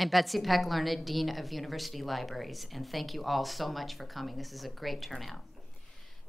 I'm Betsy Peck Learned, Dean of University Libraries, and thank you all so much for coming. This is a great turnout.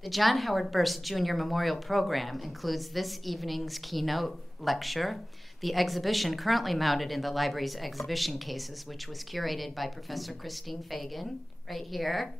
The John Howard Birss Jr. Memorial Program includes this evening's keynote lecture, the exhibition currently mounted in the library's exhibition cases, which was curated by Professor Christine Fagan, right here,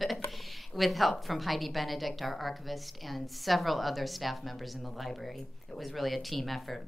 with help from Heidi Benedict, our archivist, and several other staff members in the library. It was really a team effort.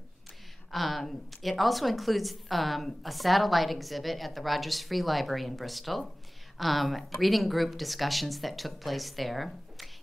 Um, it also includes um, a satellite exhibit at the Rogers Free Library in Bristol, um, reading group discussions that took place there,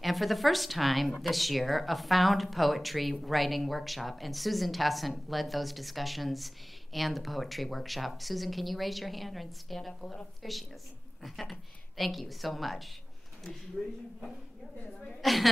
and for the first time this year, a found poetry writing workshop. And Susan Tassant led those discussions and the poetry workshop. Susan, can you raise your hand and stand up a little? There she is. Thank you so much.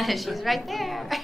She's right there.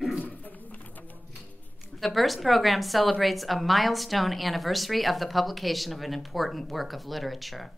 the Birss program celebrates a milestone anniversary of the publication of an important work of literature.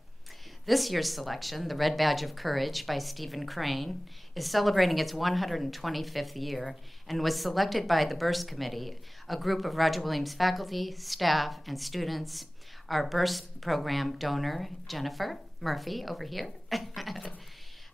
This year's selection, The Red Badge of Courage by Stephen Crane, is celebrating its 125th year and was selected by the Birss Committee, a group of Roger Williams faculty, staff, and students. Our Birss program donor, Jennifer Murphy, over here,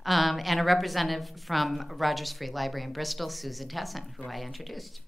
um, and a representative from Rogers Free Library in Bristol, Susan Tassant, who I introduced.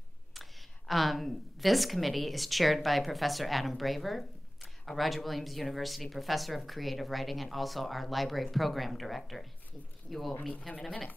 Um, this committee is chaired by Professor Adam Braver, a Roger Williams University professor of creative writing and also our library program director. You will meet him in a minute.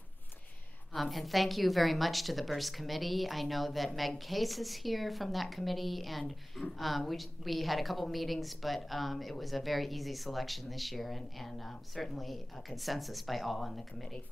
Um, and thank you very much to the Birss Committee. I know that Meg Case is here from that committee, and uh, we, we had a couple meetings, but um, it was a very easy selection this year, and, and um, certainly a consensus by all on the committee.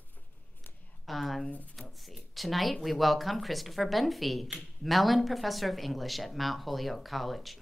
Um, let's see. Tonight we welcome Christopher Benfey, Mellon Professor of English at Mount Holyoke College,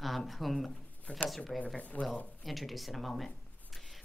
um, whom Professor Braver will introduce in a moment.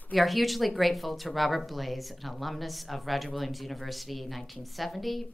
We are hugely grateful to Robert Blaze, an alumnus of Roger Williams University in 1970.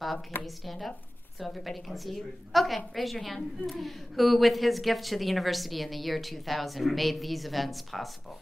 Bob, can you stand up so everybody can see you? Okay, raise your hand. Who, with his gift to the university in the year 2000, made these events possible.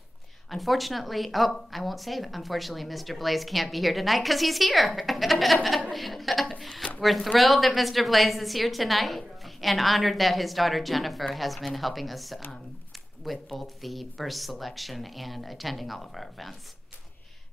Unfortunately, oh, I won't say unfortunately, Mr. Blaze can't be here tonight because he's here. We're thrilled that Mr. Blaze is here tonight and honored that his daughter Jennifer has been helping us um, with both the Birss selection and attending all of our events.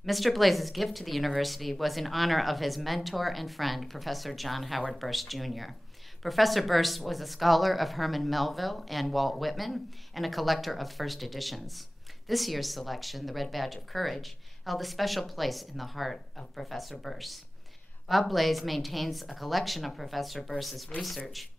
Mr. Blaze's gift to the university was in honor of his mentor and friend, Professor John Howard Birss Jr. Professor Birss was a scholar of Herman Melville and Walt Whitman and a collector of first editions. This year's selection, the Red Badge of Courage, held a special place in the heart of Professor Birss. Bob Blaze maintains a collection of Professor Birss's research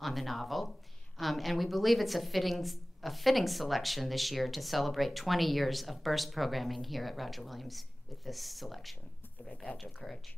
on the novel. Um, and we believe it's a fitting, a fitting selection this year to celebrate 20 years of Birss programming here at Roger Williams with this selection, the Red Badge of Courage.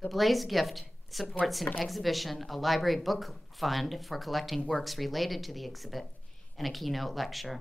The Blaze Gift supports an exhibition, a library book fund for collecting works related to the exhibit, and a keynote lecture.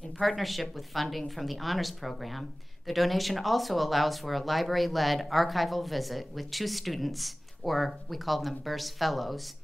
In partnership with funding from the Honors Program, the donation also allows for a library led archival visit with two students, or we call them Birss Fellows,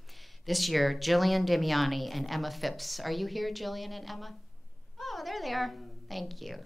this year, Jillian Damiani and Emma Phipps. Are you here, Jillian and Emma? Oh, there they are. Thank you.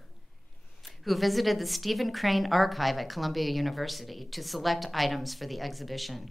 Who visited the Stephen Crane Archive at Columbia University to select items for the exhibition.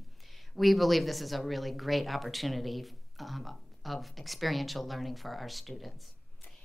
We believe this is a really great opportunity um, of experiential learning for our students.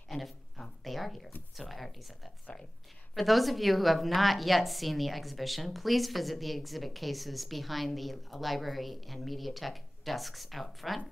And if oh, they are here, so I already said that, sorry. For those of you who have not yet seen the exhibition, please visit the exhibit cases behind the library and Mediatek desks out front.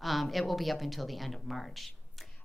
Um, it will be up until the end of March.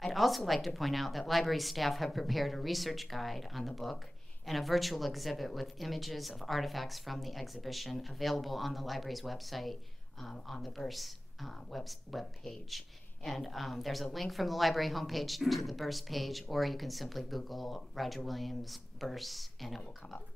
I'd also like to point out that library staff have prepared a research guide on the book and a virtual exhibit with images of artifacts from the exhibition available on the library's website uh, on the Birss uh, web, web page. And um, there's a link from the library homepage to the Birss page, or you can simply Google Roger Williams Birss and it will come up.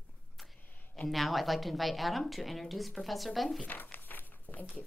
And now I'd like to invite Adam to introduce Professor Benfey. Thank you.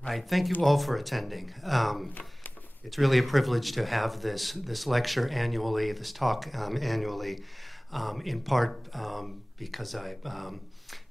Right. Thank you all for attending. Um, it's really a privilege to have this this lecture annually, this talk um, annually, um, in part um, because I um,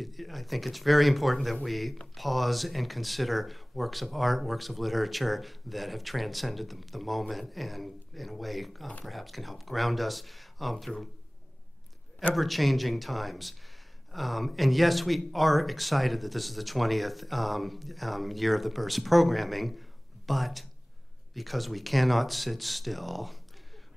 it, I think it's very important that we pause and consider works of art, works of literature that have transcended the, the moment and, in a way, uh, perhaps can help ground us um, through ever changing times. Um, and yes, we are excited that this is the 20th um, um, year of the Birss programming, but because we cannot sit still,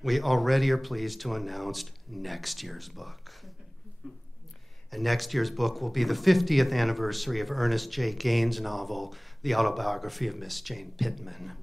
we already are pleased to announce next year's book. And next year's book will be the 50th anniversary of Ernest J. Gaines' novel, The Autobiography of Miss Jane Pittman.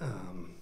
Um,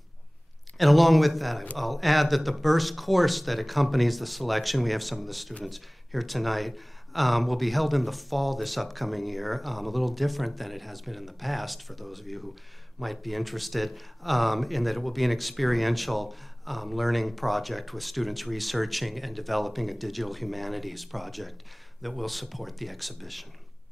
and along with that, I'll add that the Birss course that accompanies the selection, we have some of the students here tonight, um, will be held in the fall this upcoming year, um, a little different than it has been in the past for those of you who might be interested, um, in that it will be an experiential um, learning project with students researching and developing a digital humanities project that will support the exhibition.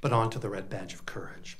But on to the Red Badge of Courage.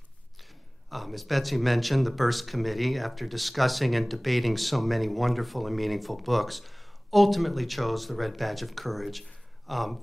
Um, as Betsy mentioned, the Birss Committee, after discussing and debating so many wonderful and meaningful books, ultimately chose the Red Badge of Courage. Um,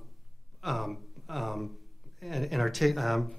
um, um and, and artic- um,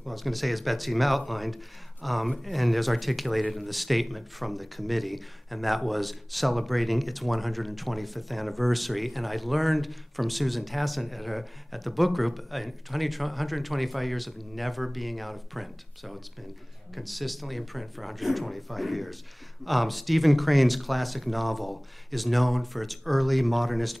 well, I was going to say, as Betsy outlined, um, and as articulated in the statement from the committee, and that was celebrating its 125th anniversary. And I learned from Susan Tassin at, a, at the book group uh, 20, 125 years of never being out of print. So it's been consistently in print for 125 years. Um, Stephen Crane's classic novel is known for its early modernist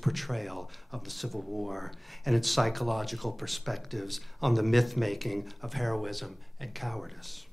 portrayal of the Civil War and its psychological perspectives on the myth making of heroism and cowardice.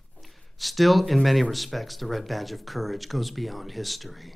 Still, in many respects, the Red Badge of Courage goes beyond history,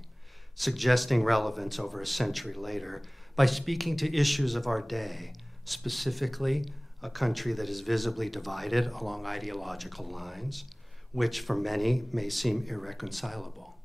suggesting relevance over a century later by speaking to issues of our day, specifically a country that is visibly divided along ideological lines, which for many may seem irreconcilable.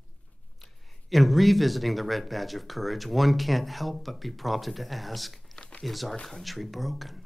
In revisiting the Red Badge of Courage, one can't help but be prompted to ask Is our country broken?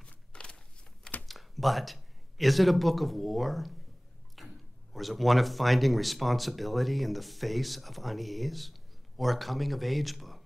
But is it a book of war? Or is it one of finding responsibility in the face of unease? Or a coming of age book?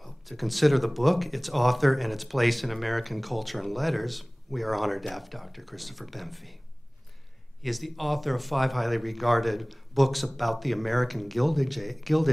Well, to consider the book, its author, and its place in American culture and letters, we are honored to have Dr. Christopher Benfey. He is the author of five highly regarded books about the American Gilded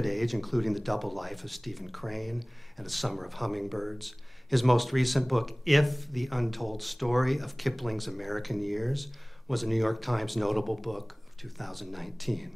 Age, including The Double Life of Stephen Crane and A Summer of Hummingbirds. His most recent book, If the Untold Story of Kipling's American Years, was a New York Times notable book of 2019.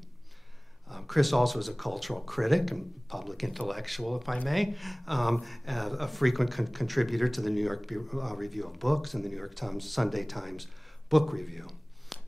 Um, Chris also is a cultural critic and public intellectual, if I may, um, a, frequent con- contributor to the New York uh, Review of Books and the New York Times Sunday Times Book Review.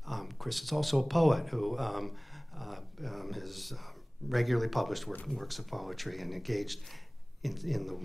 Um, Chris is also a poet who um, uh, um, has uh, regularly published work, works of poetry and engaged in, in, the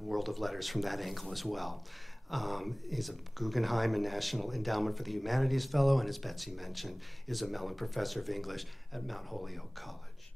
world of letters from that angle as well. Um, he's a Guggenheim and National Endowment for the Humanities Fellow, and as Betsy mentioned, is a Mellon Professor of English at Mount Holyoke College.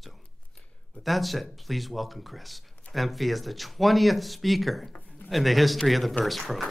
So, with that said, please welcome Chris Benfey as the 20th speaker in the history of the Birss program.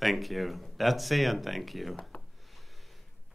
Thank you, Betsy, and thank you,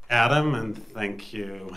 Adam, and thank you,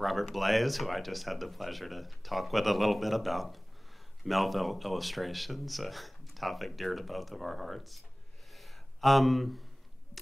Robert Blaze, who I just had the pleasure to talk with a little bit about Melville illustrations, a topic dear to both of our hearts. Um,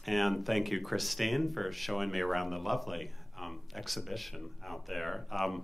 and thank you, Christine, for showing me around the lovely um, exhibition out there. Um,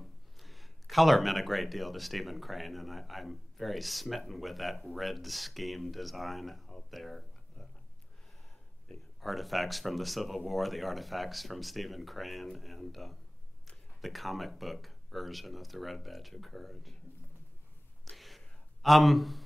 color meant a great deal to Stephen Crane, and I, am very smitten with that red scheme design out there. The artifacts from the Civil War, the artifacts from Stephen Crane, and uh, the comic book version of the Red Badge of Courage. Um,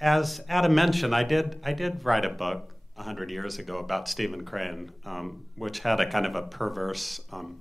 as Adam mentioned, I did I did write a book hundred years ago about Stephen Crane, um, which had a kind of a perverse um,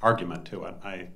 argument to it. I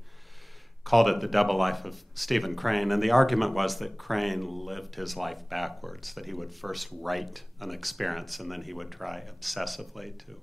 called it the double life of Stephen Crane, and the argument was that Crane lived his life backwards. That he would first write an experience, and then he would try obsessively to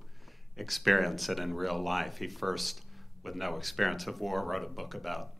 experience it in real life. He first with no experience of war, wrote a book about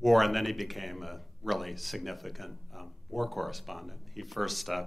war, and then he became a really significant um, war correspondent. He first uh,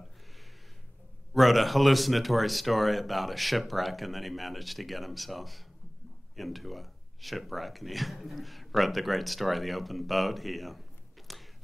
wrote a hallucinatory story about a shipwreck, and then he managed to get himself into a shipwreck, and he wrote the great story, The Open Boat. He uh,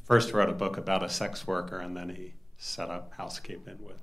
first wrote a book about a sex worker, and then he set up housekeeping with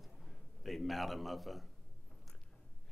the madam of a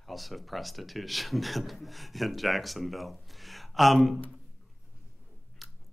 house of prostitution in, Jacksonville. Um,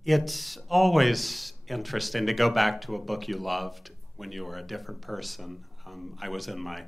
it's always interesting to go back to a book you loved when you were a different person. Um, I was in my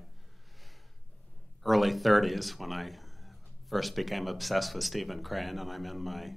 early 30s when I first became obsessed with Stephen Crane, and I'm in my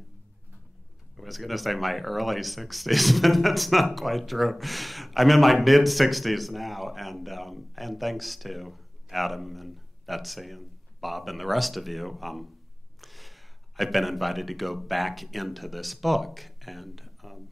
I was going to say my early 60s, but that's not quite true. I'm in my mid 60s now, and um, and thanks to Adam and Betsy and Bob and the rest of you, um, I've been invited to go back into this book. And um,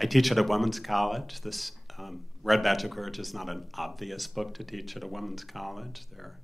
I teach at a women's college. This um, Red Badge of Courage is not an obvious book to teach at a women's college. There are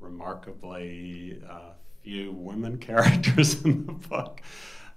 remarkably uh, few women characters in the book.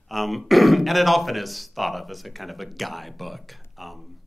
Um, and it often is thought of as a kind of a guy book, um,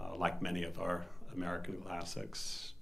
uh, like many of our American classics.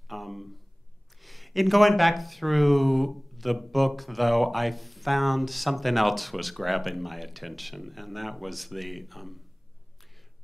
In going back through the book, though, I found something else was grabbing my attention, and that was the um,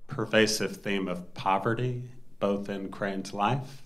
pervasive theme of poverty, both in Crane's life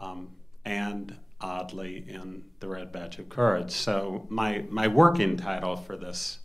um, and oddly in The Red Badge of Courage. So, my, my working title for this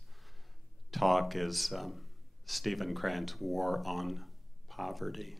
talk is um, Stephen Crane's War on Poverty.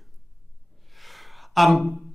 Um,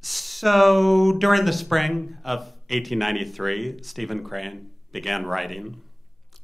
so during the spring of 1893, Stephen Crane began writing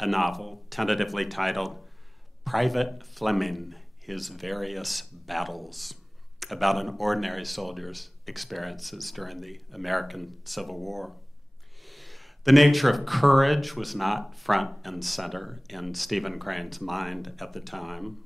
a novel tentatively titled Private Fleming His Various Battles, about an ordinary soldier's experiences during the American Civil War. The nature of courage was not front and center in Stephen Crane's mind at the time.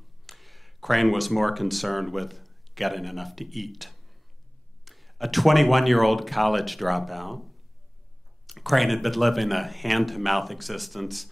Crane was more concerned with getting enough to eat a 21 year old college dropout. Crane had been living a hand to mouth existence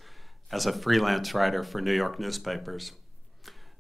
as a freelance writer for New York newspapers,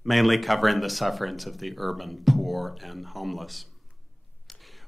mainly covering the sufferings of the urban poor and homeless,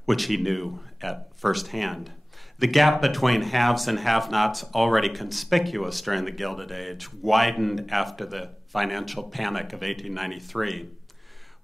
which he knew at first hand. The gap between haves and have nots, already conspicuous during the Gilded Age, widened after the financial panic of 1893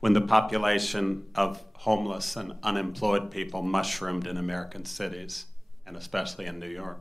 when the population of homeless and unemployed people mushroomed in American cities, and especially in New York.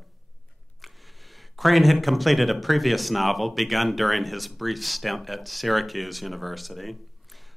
Crane had completed a previous novel begun during his brief stint at Syracuse University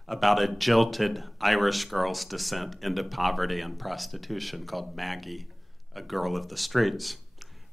about a jilted Irish girl's descent into poverty and prostitution called Maggie, a Girl of the Streets,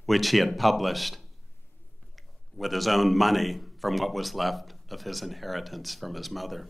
which he had published with his own money from what was left of his inheritance from his mother.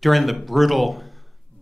During the brutal,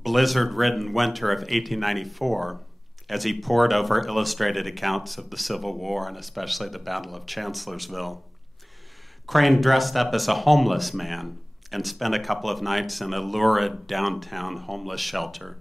blizzard ridden winter of 1894, as he pored over illustrated accounts of the Civil War and especially the Battle of Chancellorsville, Crane dressed up as a homeless man and spent a couple of nights in a lurid downtown homeless shelter,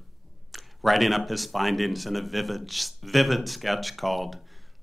writing up his findings in a vivid, vivid sketch called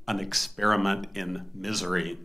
An Experiment in Misery.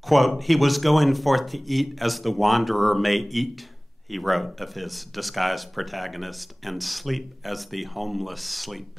Quote, he was going forth to eat as the wanderer may eat he wrote of his disguised protagonist, and sleep as the homeless sleep.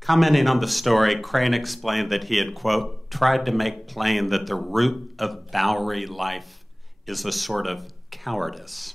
Commenting on the story, Crane explained that he had, quote, tried to make plain that the root of Bowery life is a sort of cowardice.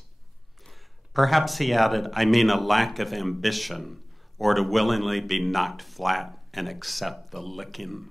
Perhaps he added, I mean a lack of ambition, or to willingly be knocked flat and accept the licking.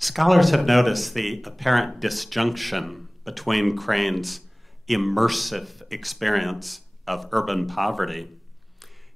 Scholars have noticed the apparent disjunction between Crane's immersive experience of urban poverty,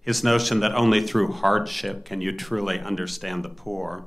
his notion that only through hardship can you truly understand the poor,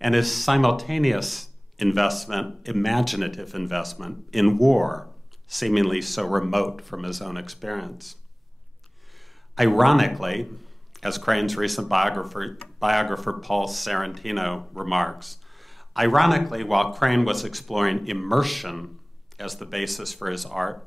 and his simultaneous investment, imaginative investment, in war, seemingly so remote from his own experience. Ironically, as Crane's recent biographer, biographer Paul Sorrentino remarks, ironically, while Crane was exploring immersion as the basis for his art.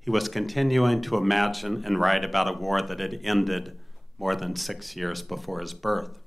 He was continuing to imagine and write about a war that had ended more than six years before his birth.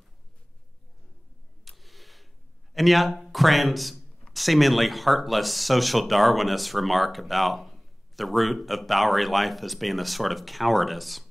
And yet, Crane's seemingly heartless social Darwinist remark about the root of Bowery life as being a sort of cowardice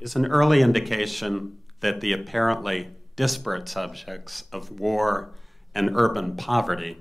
is an early indication that the apparently disparate subjects of war and urban poverty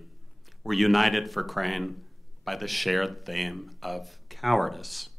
were united for Crane by the shared theme of cowardice.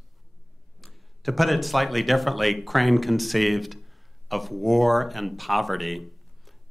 To put it slightly differently, Crane conceived of war and poverty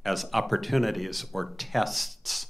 as opportunities or tests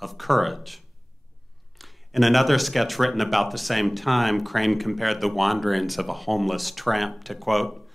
of courage. In another sketch written about the same time, Crane compared the wanderings of a homeless tramp to, quote,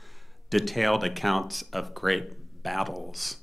detailed accounts of great battles.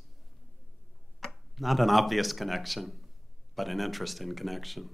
Not an obvious connection, but an interesting connection.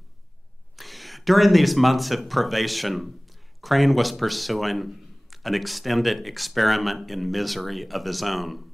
During these months of privation, Crane was pursuing an extended experiment in misery of his own.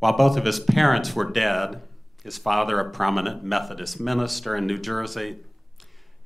While both of his parents were dead, his father, a prominent Methodist minister in New Jersey,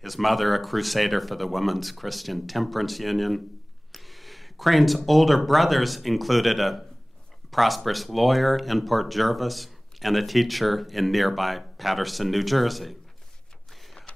his mother, a crusader for the Women's Christian Temperance Union. Crane's older brothers included a prosperous lawyer in Port Jervis and a teacher in nearby Paterson, New Jersey.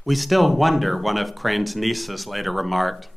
We still wonder, one of Crane's nieces later remarked,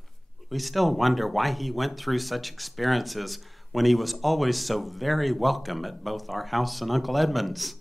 we still wonder why he went through such experiences when he was always so very welcome at both our house and Uncle Edmund's.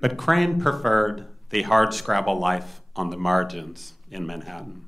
But Crane preferred the hardscrabble life on the margins in Manhattan.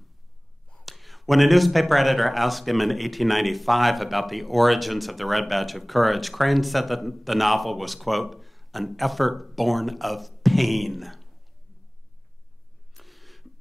When a newspaper editor asked him in 1895 about the origins of the Red Badge of Courage, Crane said that the novel was, quote, an effort born of pain.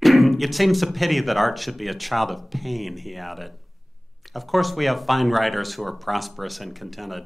it seems a pity that art should be a child of pain, he added. Of course, we have fine writers who are prosperous and contented,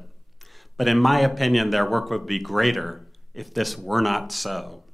but in my opinion, their work would be greater if this were not so.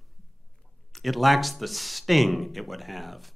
It lacks the sting it would have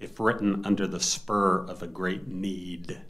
if written under the spur of a great need.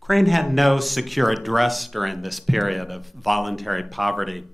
Crane had no secure address during this period of voluntary poverty,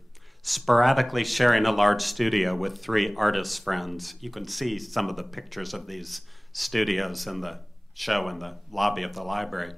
sporadically sharing a large studio with three artist friends. You can see some of the pictures of these studios in the show in the lobby of the library.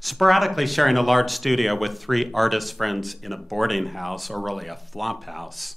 Sporadically sharing a large studio with three artist friends in a boarding house, or really a flop house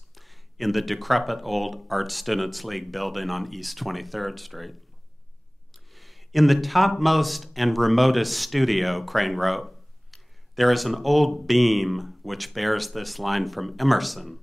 in the decrepit old Art Students League building on East 23rd Street. In the topmost and remotest studio, Crane wrote, there is an old beam which bears this line from Emerson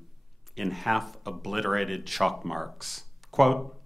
in half obliterated chalk marks. Quote,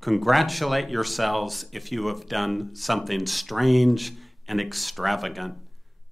Congratulate yourselves if you have done something strange and extravagant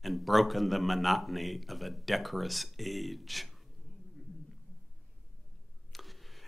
and broken the monotony of a decorous age.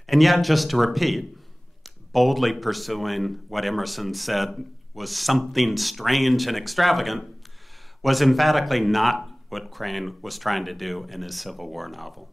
And yet, just to repeat, boldly pursuing what Emerson said was something strange and extravagant was emphatically not what Crane was trying to do in his Civil War novel.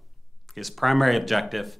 His primary objective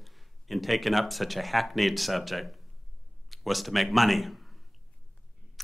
in taking up such a hackneyed subject was to make money.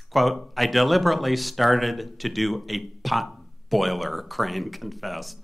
Quote, I deliberately started to do a pot boiler, Crane confessed,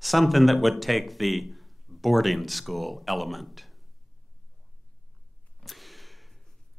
something that would take the boarding school element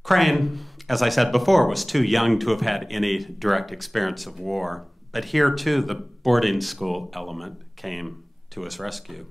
Crane, as I said before, was too young to have had any direct experience of war. But here, too, the boarding school element came to his rescue.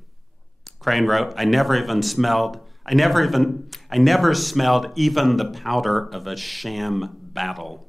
Crane wrote, I never even smelled, I never even, I never smelled even the powder of a sham battle.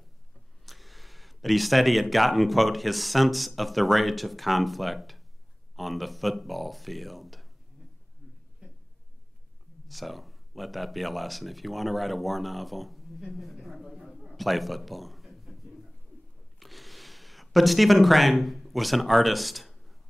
But he said he had gotten, quote, his sense of the rage of conflict on the football field. So let that be a lesson. If you want to write a war novel, play football. But Stephen Crane was an artist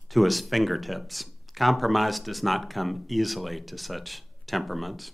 to his fingertips. Compromise does not come easily to such temperaments.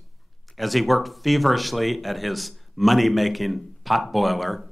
As he worked feverishly at his money making pot boiler,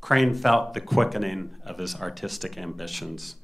Crane felt the quickening of his artistic ambitions.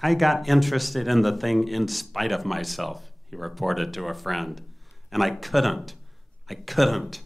I got interested in the thing in spite of myself, he reported to a friend and I couldn't. I couldn't.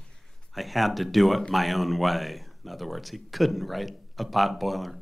I had to do it my own way. In other words, he couldn't write a pot boiler.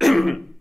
and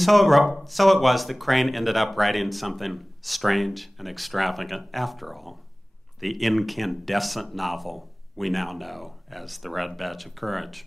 so it, wrote, so it was that Crane ended up writing something strange and extravagant after all the incandescent novel we now know as The Red Badge of Courage.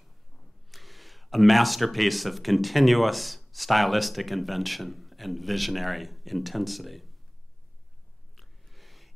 A masterpiece of continuous stylistic invention and visionary intensity.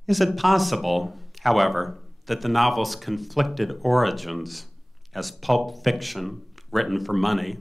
Is it possible, however, that the novel's conflicted origins as pulp fiction written for money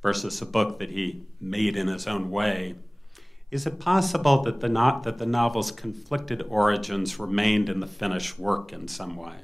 versus a book that he made in his own way, is it possible that the, not, that the novel's conflicted origins remained in the finished work in some way?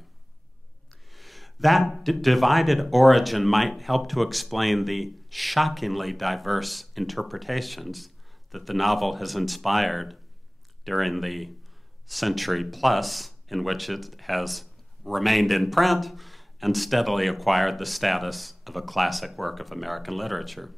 That d- divided origin might help to explain the shockingly diverse interpretations that the novel has inspired during the century plus in which it has remained in print and steadily acquired the status of a classic work of American literature.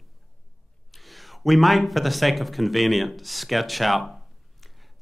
We might, for the sake of convenience, sketch out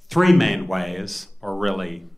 three main ways, or really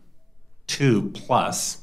two plus,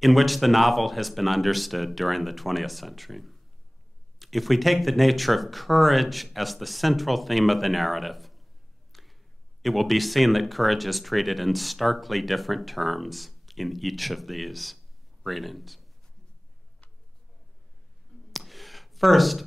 in which the novel has been understood during the 20th century. If we take the nature of courage as the central theme of the narrative, it will be seen that courage is treated in starkly different terms in each of these readings. First,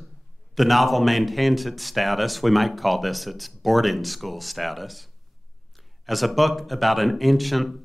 the novel maintains its status, we might call this its boarding school status, as a book about an ancient,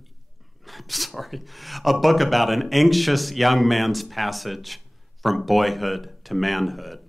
sorry, a book about an anxious young man's passage from boyhood to manhood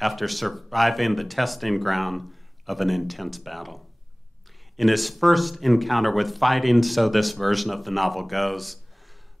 after surviving the testing ground of an intense battle. In his first encounter with fighting, so this version of the novel goes,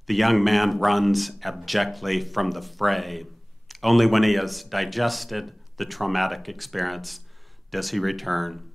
the young man runs abjectly from the fray. Only when he has digested the traumatic experience does he return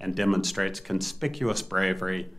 and demonstrates conspicuous bravery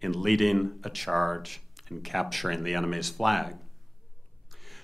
in leading a charge and capturing the enemy's flag.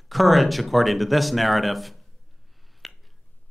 Courage, according to this narrative,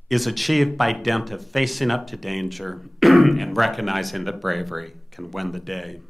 is achieved by dint of facing up to danger and recognizing that bravery can win the day.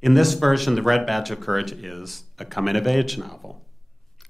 In this version, The Red Badge of Courage is a coming of age novel,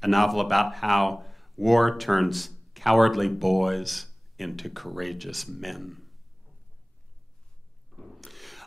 a novel about how war turns cowardly boys into courageous men.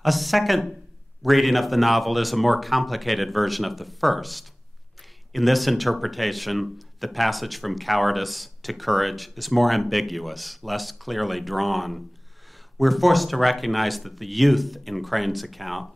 A second reading of the novel is a more complicated version of the first. In this interpretation, the passage from cowardice to courage is more ambiguous, less clearly drawn. We're forced to recognize that the youth in Crane's account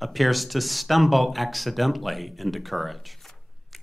appears to stumble accidentally into courage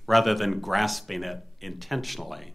rather than grasping it intentionally.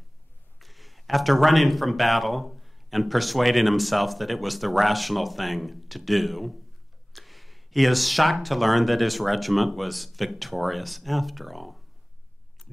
After running from battle and persuading himself that it was the rational thing to do, he is shocked to learn that his regiment was victorious after all.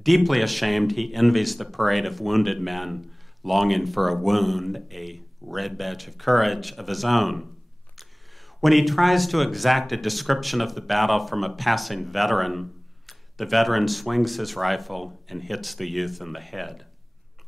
Deeply ashamed, he envies the parade of wounded men longing for a wound, a red badge of courage of his own. When he tries to exact a description of the battle from a passing veteran, the veteran swings his rifle and hits the youth in the head.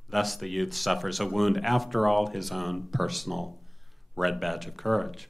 Thus, the youth suffers a wound after all his own personal red badge of courage.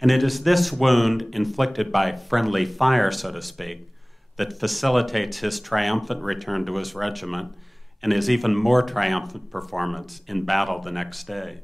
And it is this wound, inflicted by friendly fire, so to speak, that facilitates his triumphant return to his regiment and his even more triumphant performance in battle the next day.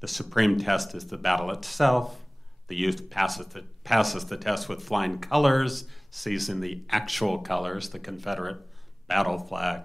The supreme test is the battle itself. The youth passes the, passes the test with flying colors, seizing the actual colors, the Confederate battle flag.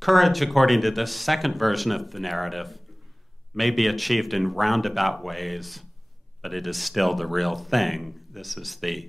Courage, according to the second version of the narrative, may be achieved in roundabout ways, but it is still the real thing. This is the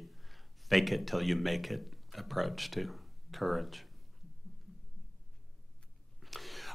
fake it till you make it approach to courage.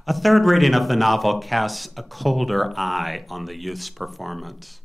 A third reading of the novel casts a colder eye on the youth's performance.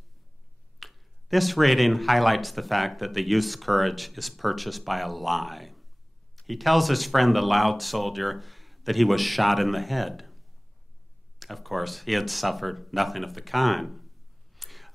This reading highlights the fact that the youth's courage is purchased by a lie. He tells his friend, the loud soldier, that he was shot in the head. Of course, he had suffered nothing of the kind.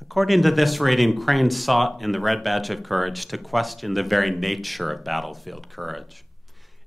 According to this reading, Crane sought in the Red Badge of Courage to question the very nature of battlefield courage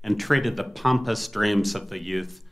and treated the pompous dreams of the youth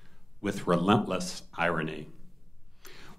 with relentless irony.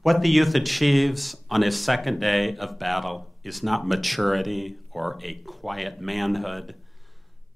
What the youth achieves on his second day of battle is not maturity or a quiet manhood,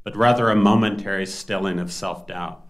but rather a momentary stilling of self doubt.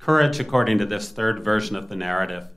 Courage, according to this third version of the narrative,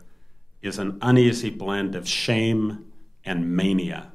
is an uneasy blend of shame and mania.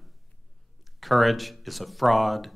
Courage is a fraud,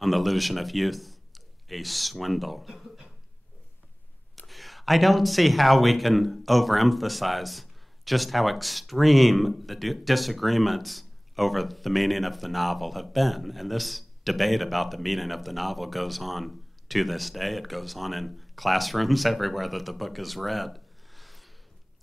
an illusion of youth, a swindle. I don't see how we can overemphasize just how extreme the disagreements over the meaning of the novel have been. And this debate about the meaning of the novel goes on to this day. It goes on in classrooms everywhere that the book is read.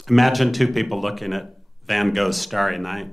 Imagine two people looking at Van Gogh's Starry Night.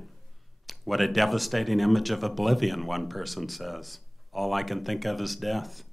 What a devastating image of oblivion, one person says. All I can think of is death.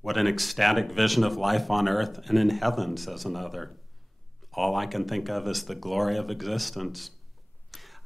What an ecstatic vision of life on earth and in heaven, says another. All I can think of is the glory of existence.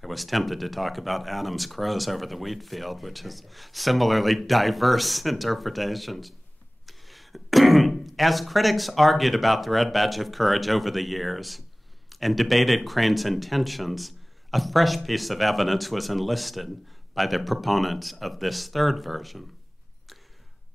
I was tempted to talk about Adam's crows over the wheat field, which has similarly diverse interpretations. As critics argued about the Red Badge of Courage over the years and debated Crane's intentions, a fresh piece of evidence was enlisted by the proponents of this third version.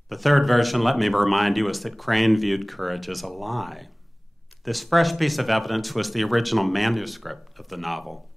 The third version, let me remind you, is that Crane viewed courage as a lie. This fresh piece of evidence was the original manuscript of the novel.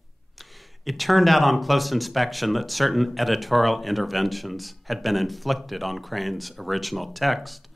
It turned out on close inspection that certain editorial interventions had been inflicted on Crane's original text,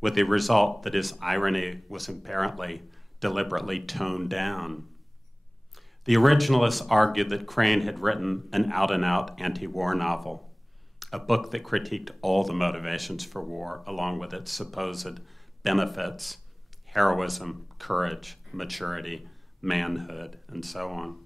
with the result that his irony was apparently deliberately toned down. The originalists argued that Crane had written an out and out anti war novel, a book that critiqued all the motivations for war, along with its supposed benefits heroism, courage, maturity, manhood, and so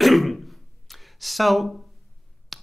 on. so,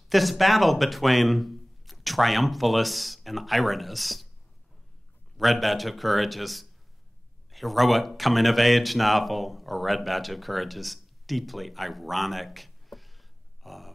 this battle between triumphalists and ironists, Red Badge of Courage is heroic coming of age novel, or Red Badge of Courage is deeply ironic uh,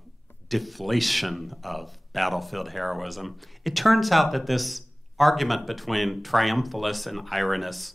deflation of battlefield heroism. It turns out that this argument between triumphalists and ironists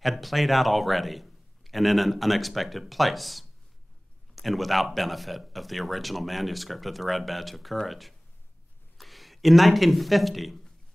had played out already and in an unexpected place and without benefit of the original manuscript of the Red Badge of Courage. In 1950,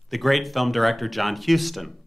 the great film director John Huston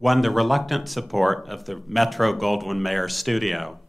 won the reluctant support of the Metro Goldwyn Mayer studio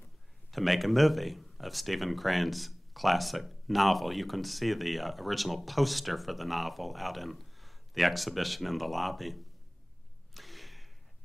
to make a movie of Stephen Crane's classic novel. You can see the uh, original poster for the novel out in the exhibition in the lobby.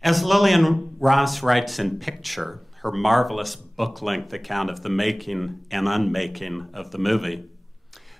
As Lillian Ross writes in Picture, her marvelous book length account of the making and unmaking of the movie,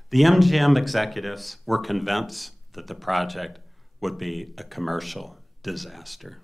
the MGM executives were convinced that the project would be a commercial disaster.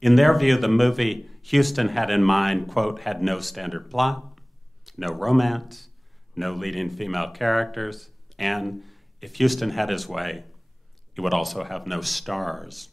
In their view, the movie Huston had in mind, quote, had no standard plot, no romance, no leading female characters, and if Huston had his way, he would also have no stars.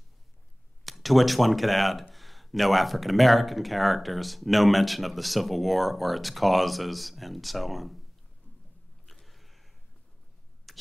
To which one could add no African American characters, no mention of the Civil War or its causes, and so on.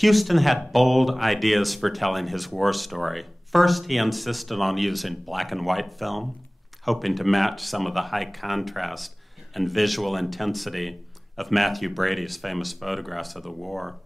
Huston had bold ideas for telling his war story. First, he insisted on using black and white film, hoping to match some of the high contrast and visual intensity of Mathew Brady's famous photographs of the war,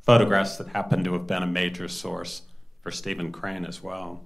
photographs that happened to have been a major source for Stephen Crane as well.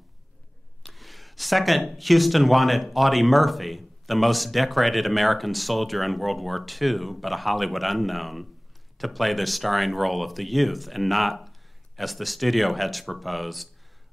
Second, Huston wanted Audie Murphy, the most decorated American soldier in World War II, but a Hollywood unknown, to play the starring role of the youth, and not, as the studio heads proposed,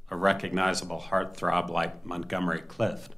a recognizable heartthrob like Montgomery Clift.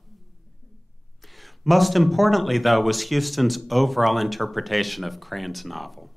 Most importantly, though, was Huston's overall interpretation of Crane's novel.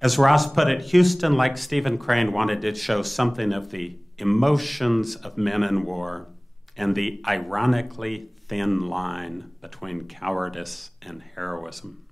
As Ross put it, Huston, like Stephen Crane, wanted to show something of the emotions of men in war, and the ironically thin line between cowardice and heroism.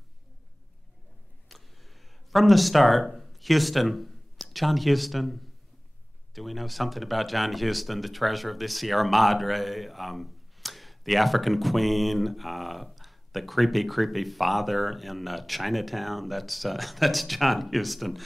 From the start, Huston, John Huston, do we know something about John Huston, the treasure of the Sierra Madre, um, the African Queen, uh, the creepy, creepy father in uh, Chinatown? That's, uh, that's John Huston.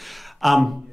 Um,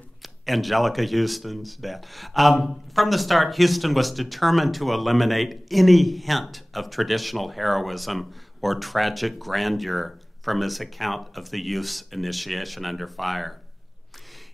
Anjelica Huston's dad. Um, from the start, Huston was determined to eliminate any hint of traditional heroism or tragic grandeur from his account of the youth's initiation under fire.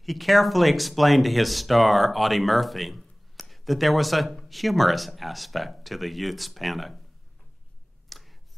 He carefully explained to his star, Audie Murphy, that there was a humorous aspect to the youth's panic.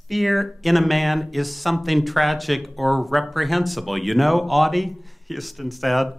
Fear in a man is something tragic or reprehensible. You know, Audie, Huston said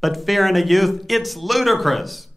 but fear in a youth, it's ludicrous.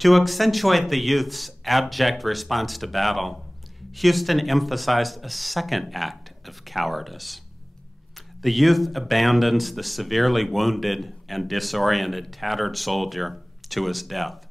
To accentuate the youth's abject response to battle, Huston emphasized a second act of cowardice. The youth abandons the severely wounded and disoriented tattered soldier to his death.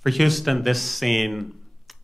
For Huston, this scene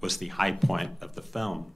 was the high point of the film.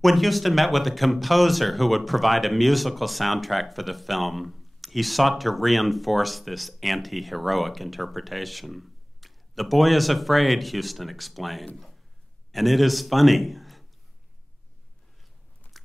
When Huston met with the composer who would provide a musical soundtrack for the film, he sought to reinforce this anti heroic interpretation. The boy is afraid, Huston explained, and it is funny.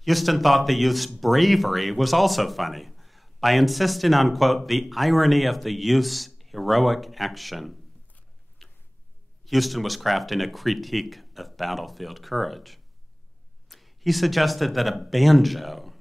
Huston thought the youth's bravery was also funny by insisting on, quote, the irony of the youth's heroic action. Huston was crafting a critique of battlefield courage. He suggested that a banjo,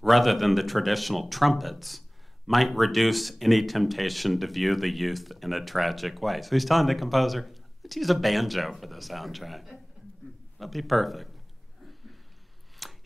rather than the traditional trumpets, might reduce any temptation to view the youth in a tragic way. So he's telling the composer, let's use a banjo for the soundtrack. That'll be perfect.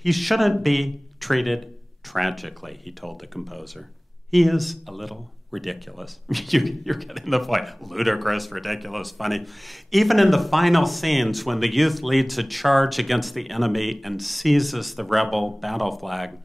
He shouldn't be treated tragically, he told the composer. He is a little ridiculous. you, are getting the point. Ludicrous, ridiculous, funny. Even in the final scenes, when the youth leads a charge against the enemy and seizes the rebel battle flag,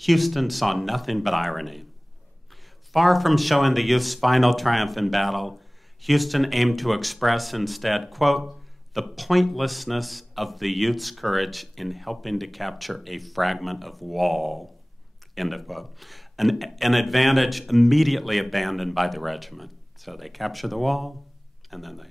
Huston saw nothing but irony. Far from showing the youth's final triumph in battle, Huston aimed to express instead, quote, the pointlessness of the youth's courage in helping to capture a fragment of wall, end of quote. An, an advantage immediately abandoned by the regiment. So they capture the wall and then they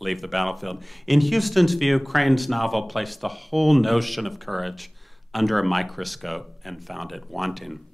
leave the battlefield. In Huston's view, Crane's novel placed the whole notion of courage under a microscope and found it wanting.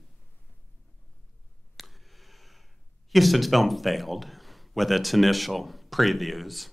Huston's film failed with its initial previews,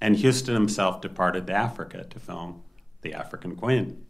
and Huston himself departed to Africa to film The African Queen.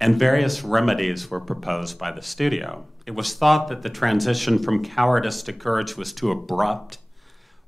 And various remedies were proposed by the studio. It was thought that the transition from cowardice to courage was too abrupt,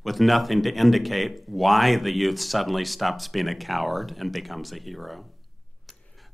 with nothing to indicate why the youth suddenly stops being a coward and becomes a hero.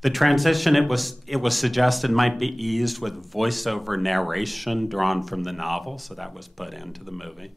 The transition, it was, it was suggested, might be eased with voiceover narration drawn from the novel, so that was put into the movie.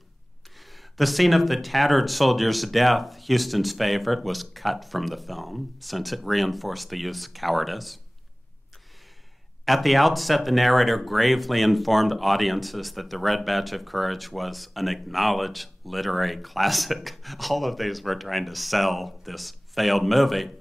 The scene of the tattered soldier's death, Huston's favorite, was cut from the film since it reinforced the youth's cowardice. At the outset, the narrator gravely informed audiences that The Red Badge of Courage was an acknowledged literary classic. All of these were trying to sell this failed movie.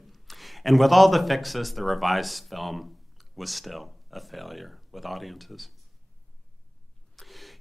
And with all the fixes, the revised film was still a failure with audiences.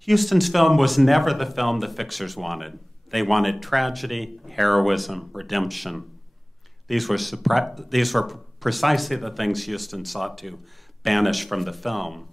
Huston's film was never the film the fixers wanted. They wanted tragedy, heroism, redemption. These were, these were precisely the things Huston sought to banish from the film.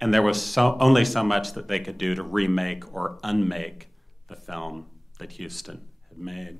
And there was so, only so much that they could do to remake or unmake the film that Huston had made.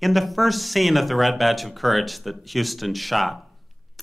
In the first scene of The Red Badge of Courage that Huston shot,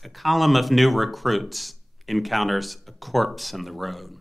a column of new recruits encounters a corpse in the road.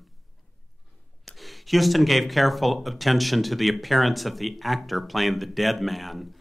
Huston gave careful attention to the appearance of the actor playing the dead man,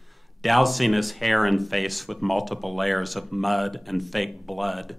dousing his hair and face with multiple layers of mud and fake blood,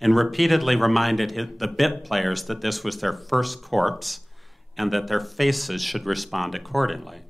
and repeatedly reminded the bit players that this was their first corpse and that their faces should respond accordingly.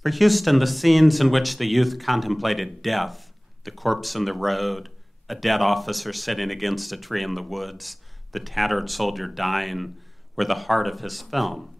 For Huston, the scenes in which the youth contemplated death, the corpse in the road, a dead officer sitting against a tree in the woods, the tattered soldier dying, were the heart of his film.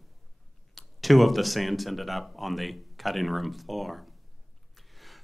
Two of the scenes ended up on the cutting room floor.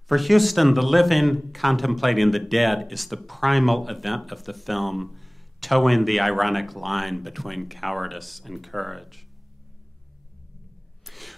For Huston, the living contemplating the dead is the primal event of the film, towing the ironic line between cowardice and courage.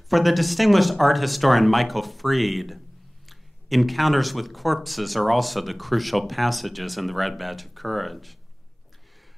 For the distinguished art historian Michael Fried, encounters with corpses are also the crucial passages in The Red Badge of Courage.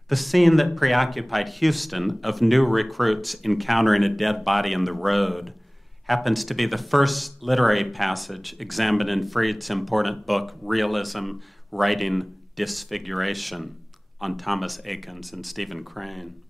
The scene that preoccupied Huston of new recruits encountering a dead body in the road happens to be the first literary passage examined in Fried's important book, Realism Writing Disfiguration, on Thomas Eakins and Stephen Crane.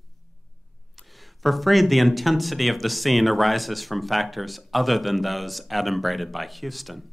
For Fried, the intensity of the scene arises from factors other than those adumbrated by Huston.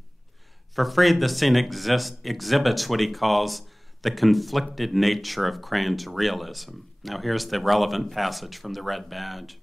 For Fried, the scene exist, exhibits what he calls the conflicted nature of Crane's realism. Now, here's the relevant passage from the Red Badge.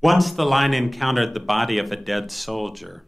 Once the line encountered the body of a dead soldier,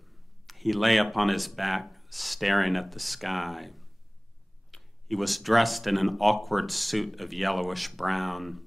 he lay upon his back, staring at the sky. He was dressed in an awkward suit of yellowish brown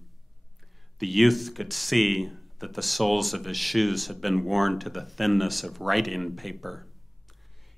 the youth could see that the soles of his shoes had been worn to the thinness of writing paper.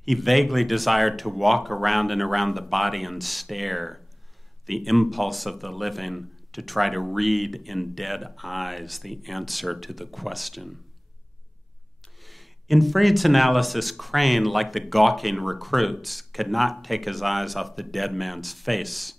He vaguely desired to walk around and around the body and stare, the impulse of the living to try to read in dead eyes the answer to the question. In Fried's analysis, Crane, like the gawking recruits, could not take his eyes off the dead man's face,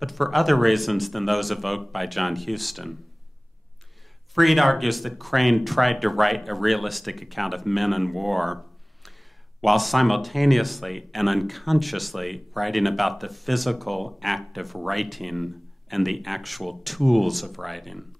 but for other reasons than those evoked by John Huston. Fried argues that Crane tried to write a realistic account of men and war, while simultaneously and unconsciously writing about the physical act of writing and the actual tools of writing.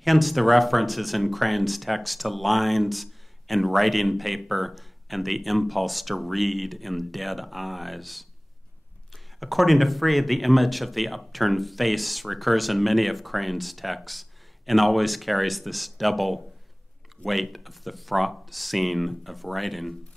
Hence the references in Crane's text to lines and writing paper and the impulse to read in dead eyes. According to Fried, the image of the upturned face recurs in many of Crane's texts and always carries this double weight of the fraught scene of writing.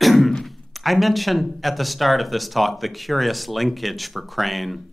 I mentioned at the start of this talk the curious linkage for Crane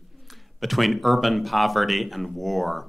between urban poverty and war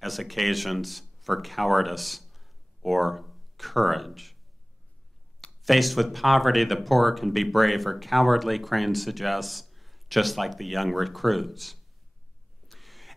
as occasions for cowardice or courage. Faced with poverty, the poor can be brave or cowardly, Crane suggests, just like the young recruits.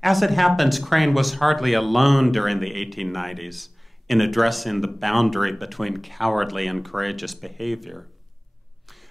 As it happens, Crane was hardly alone during the 1890s in addressing the boundary between cowardly and courageous behavior.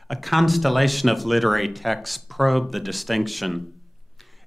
A constellation of literary texts probed the distinction,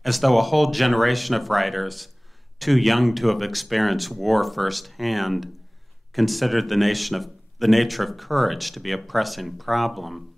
as though a whole generation of writers, too young to have experienced war firsthand, considered the, nation of, the nature of courage to be a pressing problem.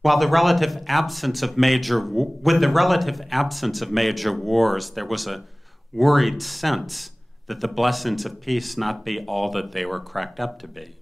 While the relative absence of major, with the relative absence of major wars, there was a worried sense that the blessings of peace not be all that they were cracked up to be.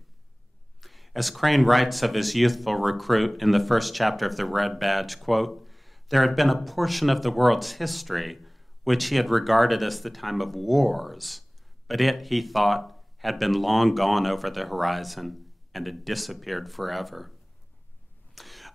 As Crane writes of his youthful recruit in the first chapter of The Red Badge, quote, there had been a portion of the world's history which he had regarded as the time of wars, but it, he thought, had been long gone over the horizon and had disappeared forever.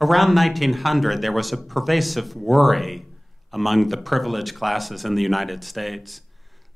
Around 1900, there was a pervasive worry among the privileged classes in the United States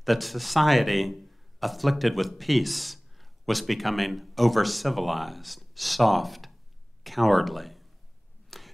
that society, afflicted with peace, was becoming over civilized, soft, cowardly.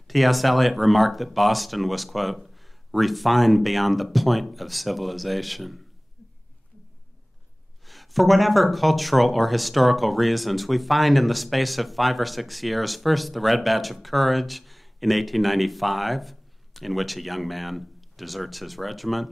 T.S. Eliot remarked that Boston was, quote, refined beyond the point of civilization. For whatever cultural or historical reasons, we find in the space of five or six years first the Red Badge of Courage in 1895, in which a young man deserts his regiment,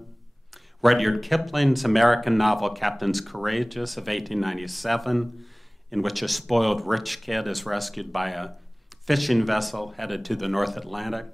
Rudyard Kipling's American novel Captains Courageous of 1897, in which a spoiled rich kid is rescued by a fishing vessel headed to the North Atlantic.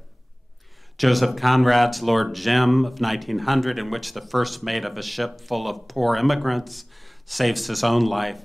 Joseph Conrad's Lord Jim of 1900, in which the first mate of a ship full of poor immigrants saves his own life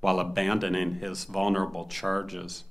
while abandoning his vulnerable charges.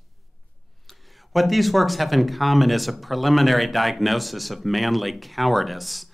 What these works have in common is a preliminary diagnosis of manly cowardice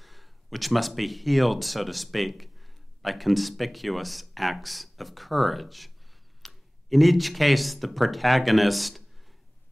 which must be healed, so to speak, by conspicuous acts of courage. In each case, the protagonist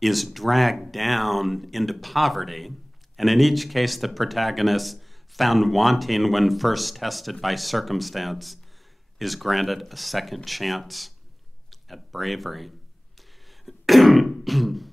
is dragged down into poverty, and in each case, the protagonist, found wanting when first tested by circumstance, is granted a second chance at bravery.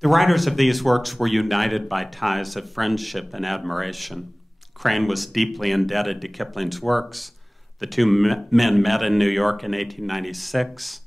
The writers of these works were united by ties of friendship and admiration. Crane was deeply indebted to Kipling's works. The two men met in New York in 1896,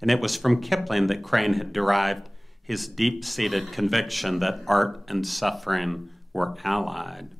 and it was from Kipling that Crane had derived his deep seated conviction that art and suffering were allied.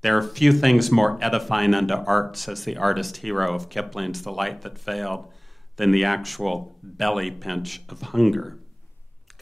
There are few things more edifying unto art, says the artist hero of Kipling's The Light That Failed, than the actual belly pinch of hunger.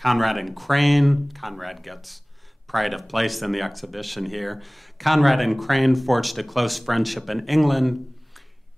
Conrad and Crane. Conrad gets pride of place in the exhibition here. Conrad and Crane forged a close friendship in England.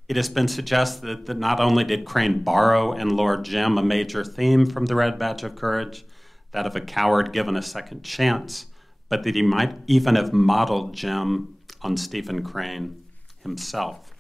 It has been suggested that not only did Crane borrow in Lord Jim a major theme from the Red Badge of Courage, that of a coward given a second chance, but that he might even have modeled Jim on Stephen Crane himself.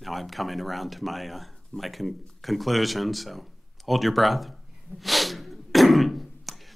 Now I'm coming around to my, uh, my con- conclusion, so Hold your breath.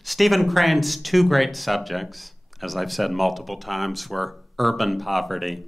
Stephen Crane's two great subjects, as I've said multiple times, were urban poverty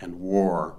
and war.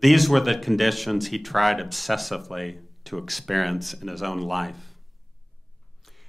These were the conditions he tried obsessively to experience in his own life.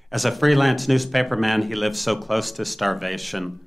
As a freelance newspaperman, he lived so close to starvation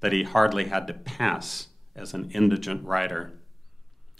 that he hardly had to pass as an indigent writer.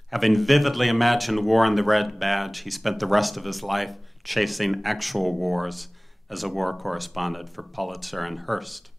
Having vividly imagined war in the Red Badge, he spent the rest of his life chasing actual wars as a war correspondent for Pulitzer and Hearst.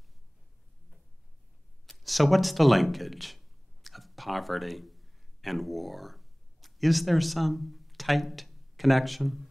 So, what's the linkage of poverty and war? Is there some tight connection?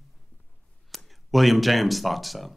William James thought so.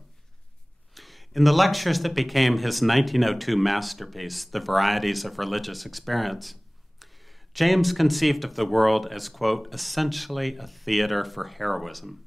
In the lectures that became his 1902 masterpiece, The Varieties of Religious Experience, James conceived of the world as, quote, essentially a theater for heroism.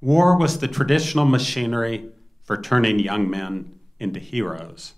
War was the traditional machinery for turning young men into heroes,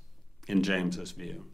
in James's view.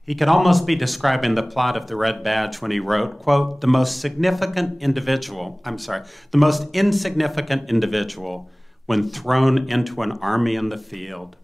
He could almost be describing the plot of the Red Badge when he wrote, quote, the most significant individual, I'm sorry, the most insignificant individual when thrown into an army in the field,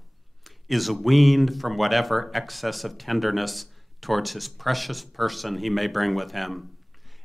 is weaned from whatever excess of tenderness towards his precious person he may bring with him,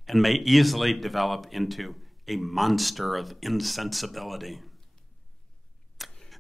and may easily develop into a monster of insensibility.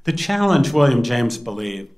The challenge, William James believed,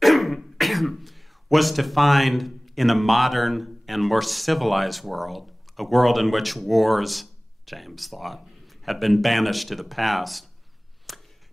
was to find in a modern and more civilized world, a world in which wars, James thought, had been banished to the past,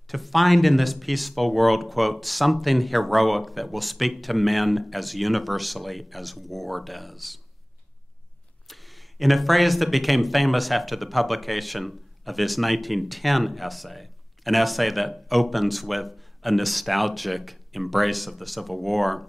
to find in this peaceful world, quote, something heroic that will speak to men as universally as war does. In a phrase that became famous after the publication of his 1910 essay, an essay that opens with a nostalgic embrace of the Civil War,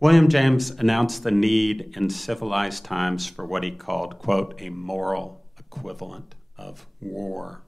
William James announced the need in civilized times for what he called, quote, a moral equivalent of war.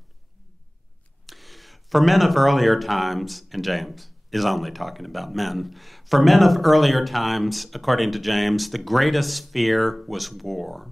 For men of earlier times, and James is only talking about men, for men of earlier times, according to James, the greatest fear was war,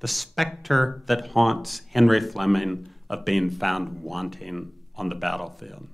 the specter that haunts Henry Fleming of being found wanting on the battlefield.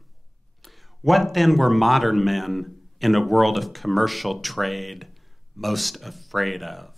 What then were modern men in a world of commercial trade most afraid of?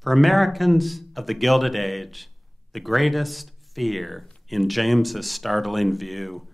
For Americans of the Gilded Age, the greatest fear in James's startling view,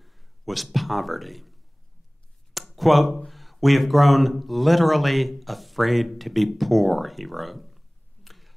was poverty. Quote, We have grown literally afraid to be poor, he wrote.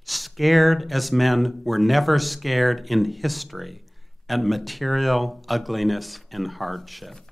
Scared as men were never scared in history at material ugliness and hardship.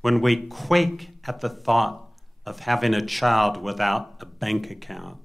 When we quake at the thought of having a child without a bank account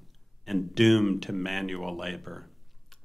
and doomed to manual labor,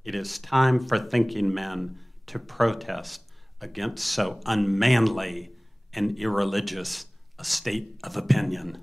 it is time for thinking men to protest against so unmanly and irreligious a state of opinion.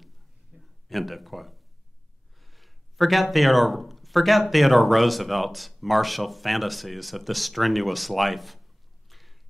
End of quote. Forget Theodore, forget Theodore Roosevelt's martial fantasies of the strenuous life,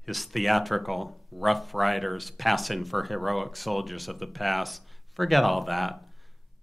his theatrical rough riders passing for heroic soldiers of the past. Forget all that.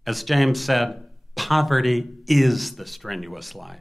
As James said, poverty is the strenuous life.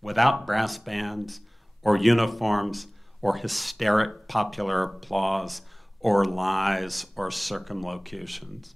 Without brass bands, or uniforms or hysteric popular applause or lies or circumlocutions.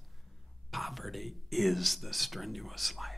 Poverty is the strenuous life.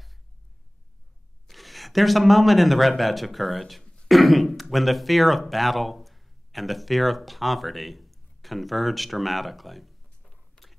There's a moment in the Red Badge of Courage when the fear of battle and the fear of poverty converge dramatically.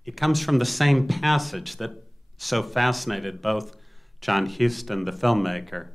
It comes from the same passage that so fascinated both John Huston, the filmmaker,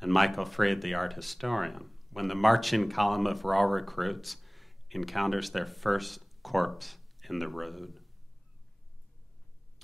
and Michael Fried, the art historian when the marching column of raw recruits encounters their first corpse in the road.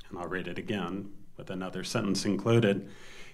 And I'll read it again with another sentence included.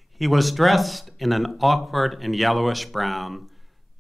He was dressed in an awkward and yellowish brown.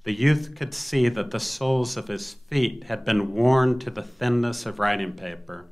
The youth could see that the soles of his feet had been worn to the thinness of writing paper,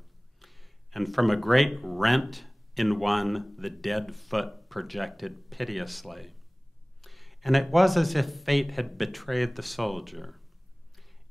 and from a great rent in one, the dead foot projected piteously and it was as if fate had betrayed the soldier.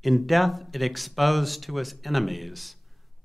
In death, it exposed to his enemies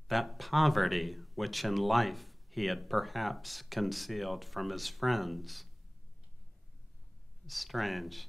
that poverty which in life he had perhaps concealed from his friends. Strange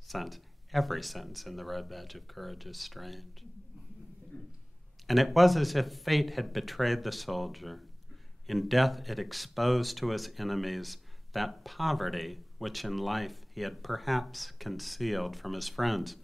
sentence. Every sentence in the Red Badge of Courage is strange. And it was as if fate had betrayed the soldier. In death, it exposed to his enemies that poverty which in life he had perhaps concealed from his friends.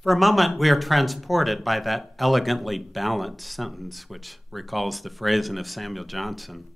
For a moment, we are transported by that elegantly balanced sentence, which recalls the phrasing of Samuel Johnson,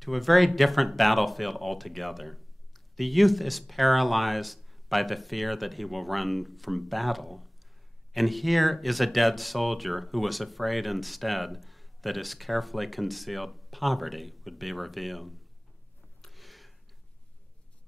to a very different battlefield altogether. The youth is paralyzed by the fear that he will run from battle. And here is a dead soldier who was afraid instead that his carefully concealed poverty would be revealed.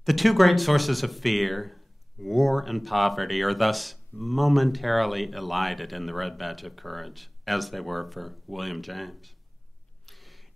The two great sources of fear, war and poverty, are thus momentarily elided in the Red Badge of Courage, as they were for William James.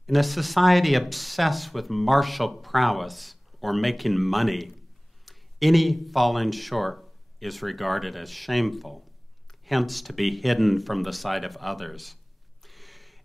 In a society obsessed with martial prowess or making money, any falling short is regarded as shameful, hence to be hidden from the sight of others.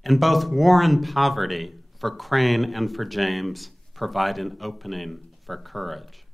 And both war and poverty, for Crane and for James, provide an opening for courage.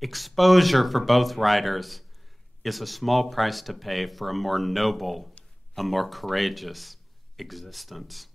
Exposure for both writers is a small price to pay for a more noble, a more courageous existence.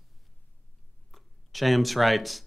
James writes,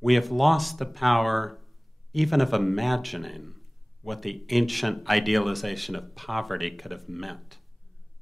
We have lost the power even of imagining what the ancient idealization of poverty could have meant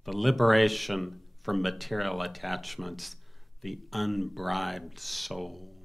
the liberation from material attachments, the unbribed soul.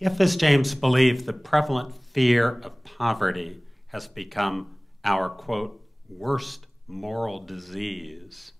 If, as James believed, the prevalent fear of poverty has become our, quote, worst moral disease,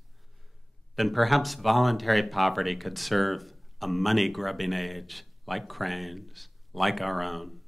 then perhaps voluntary poverty could serve a money grubbing age like Crane's, like our own,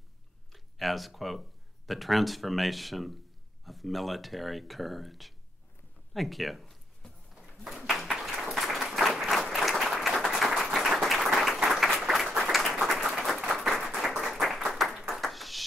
as, quote, the transformation of military courage. Thank you.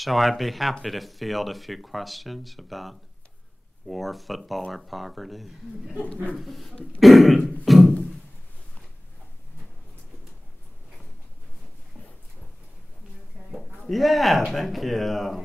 So I'd be happy to field a few questions about war, football, or poverty. Yeah, thank you. Yeah.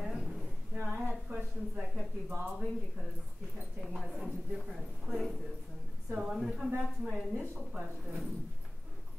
No, I had questions that kept evolving because you kept taking us into different places. And so I'm going to come back to my initial question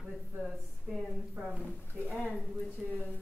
with the spin from the end, which is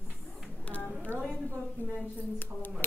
um, early in the book he mentions Homer.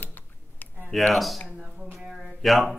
And, yes. And the Homeric. Yeah.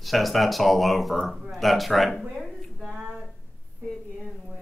Says that's all over. Right. That's right. So where does that fit in with?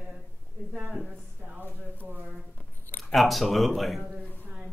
Is that a nostalgic or? Absolutely.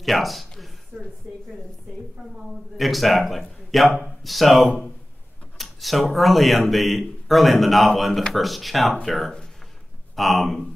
Yes. Sort of sacred and safe from all of this. Exactly. Yep. So, so early in the early in the novel, in the first chapter, um,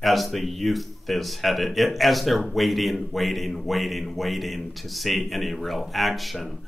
as the youth is headed, it, as they're waiting, waiting, waiting, waiting to see any real action,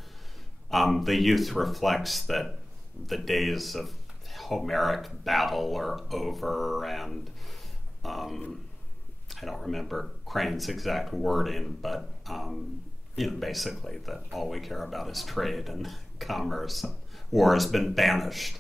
um, the youth reflects that the days of Homeric battle are over and. Um, I don't remember Crane's exact wording, but um, you know, basically that all we care about is trade and commerce. War has been banished,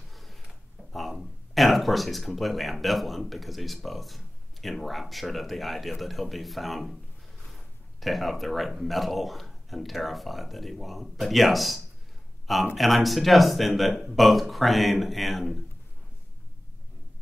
um, and of course he's completely ambivalent because he's both enraptured at the idea that he'll be found to have the right mettle and terrified that he won't. But yes, um, and I'm suggesting that both Crane and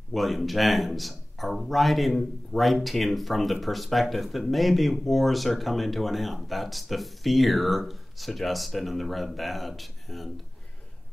William James are writing writing from the perspective that maybe wars are coming to an end. That's the fear suggested in the red badge, and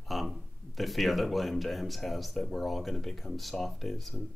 um, the fear that William James has that we're all going to become softies, and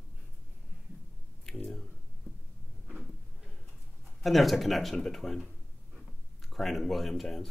yeah. And there's a connection between Crane and William James.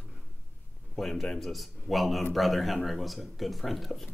William James's well-known brother Henry was a good friend of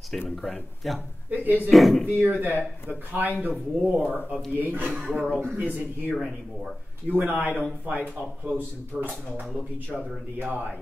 Stephen Crane. Yeah. Is it fear that the kind of war of the ancient world isn't here anymore? You and I don't fight up close and personal and look each other in the eye.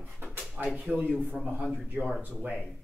I kill you from a hundred yards away,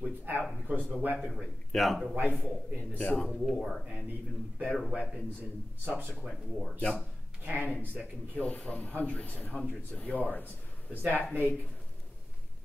without because of the weaponry, yeah. the rifle in the yeah. Civil War, and even better weapons in subsequent wars. Yep. Cannons that can kill from hundreds and hundreds of yards. Does that make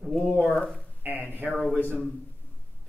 war and heroism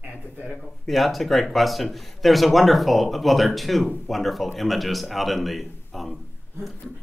antithetical? Yeah, that's a great question. There's a wonderful, well, there are two wonderful images out in the um,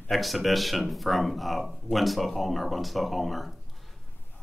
exhibition from uh, Winslow Homer. Winslow Homer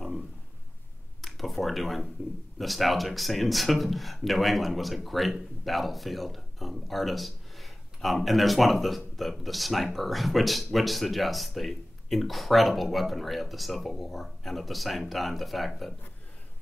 um, before doing nostalgic scenes of New England, was a great battlefield um, artist. Um, and there's one of the, the, the, sniper, which, which suggests the incredible weaponry of the Civil War, and at the same time, the fact that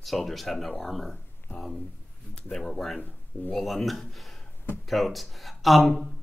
soldiers had no armor. Um, they were wearing woolen coats. Um,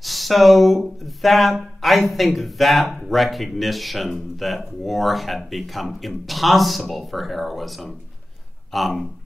so that I think that recognition that war had become impossible for heroism um,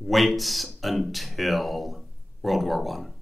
waits until World War One.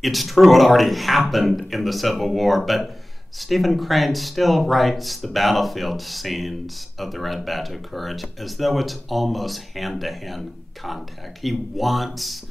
It's true; it already happened in the Civil War, but Stephen Crane still writes the battlefield scenes of the Red Badge of Courage as though it's almost hand-to-hand contact. He wants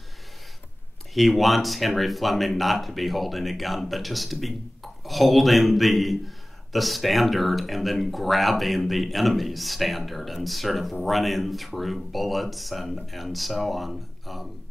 he wants Henry Fleming not to be holding a gun, but just to be holding the the standard and then grabbing the enemy's standard and sort of running through bullets and and so on. Um,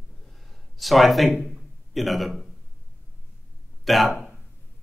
so I think you know the that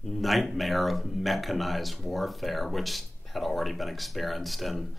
nightmare of mechanized warfare, which had already been experienced in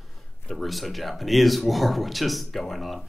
the Russo-Japanese War, which is going on.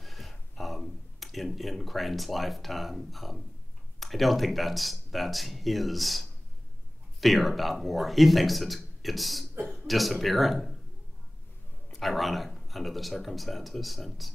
Um, in, in Crane's lifetime. Um, I don't think that's that's his fear about war. He thinks it's it's disappearing. Ironic under the circumstances, since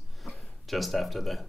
just after the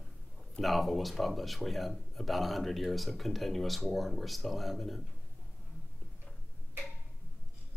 novel was published, we had about hundred years of continuous war, and we're still having it.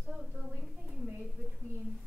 So the link that you made between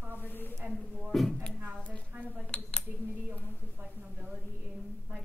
poverty and war, and how there's kind of like this dignity, almost this like nobility in like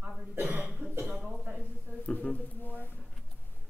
poverty and struggle that is associated mm-hmm. with war.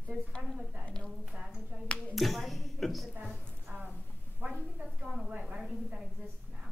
There's kind of like that noble savage idea. And why do you think that that's um, why do you think that's gone away? Why don't you think that exists now?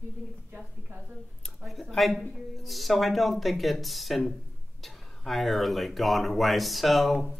Do you think it's just because of like I, So I don't think it's entirely gone away. So,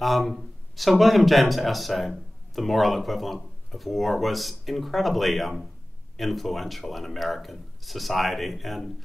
um, so William James' essay, "The Moral Equivalent of War," was incredibly um, influential in American society. And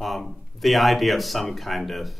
um, the idea of some kind of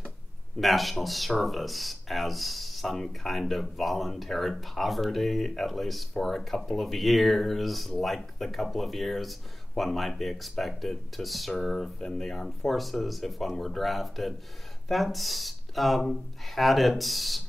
national service as some kind of voluntary poverty, at least for a couple of years, like the couple of years one might be expected to serve in the armed forces if one were drafted. That's um, had its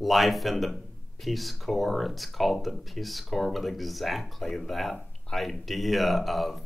life in the Peace Corps. It's called the Peace Corps with exactly that idea of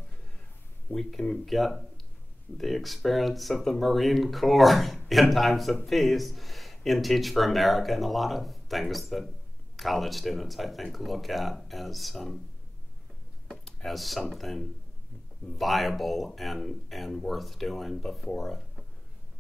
we can get the experience of the Marine Corps in times of peace in Teach for America and a lot of things that college students, I think, look at as um, as something viable and and worth doing before a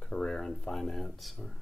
career in finance or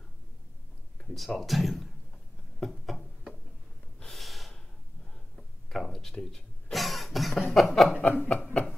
consulting. college teaching.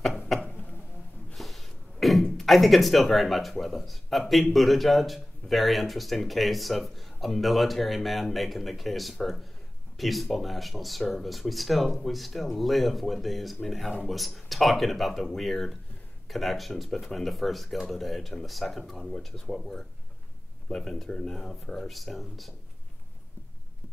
I think it's still very much with us. Uh, Pete Buttigieg, very interesting case of a military man making the case for peaceful national service. We still we still live with these. I mean, Adam was talking about the weird connections between the first Gilded Age and the second one, which is what we're living through now for our sins.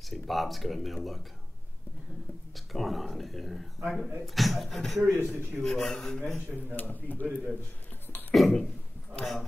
See, Bob's giving me a look. What's going on here? I'm, I, am curious that you, uh, you mentioned uh, Pete Buttigieg. uh,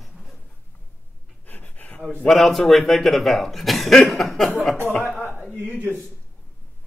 what else are we thinking about? well, well I, I, you just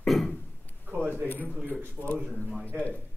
caused a nuclear explosion in my head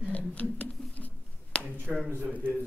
in terms of his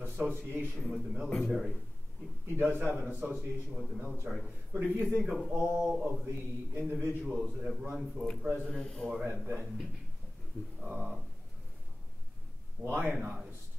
association with the military he does have an association with the military. But if you think of all of the individuals that have run for president or have been uh, lionized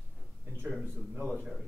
in terms of military,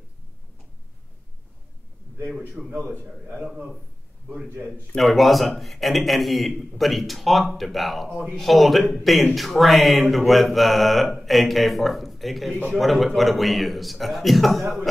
they were true military. I don't know if Buttigieg. No, he wasn't, and and he, but he talked about oh, he hold it, being trained with the AK for AK. what do we, what do we use? That, that, was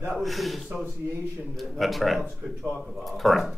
that was his association that no That's one right. else could talk about. Correct.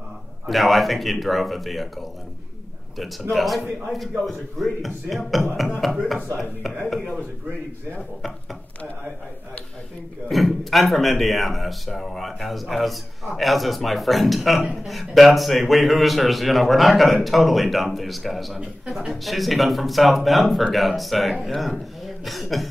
Uh, no, I, I, think he drove a vehicle and did some. No, I think I think that was a great example. I'm not criticizing it. I think that was a great example I, I, I, I think. Uh, I'm from Indiana, so uh, as as as is my friend uh, Betsy, we Hoosiers, you know, we're not going to totally dump these guys. On. She's even from South Bend, for God's sake. Yeah.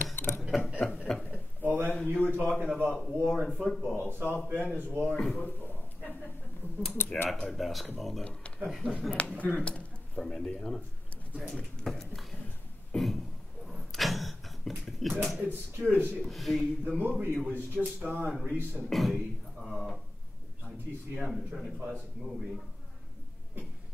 well, then you were talking about war and football. South Bend is war and football. yeah, I play basketball though. from Indiana. yeah, it's curious. The the movie was just on recently uh, on TCM, the Turner Classic Movie.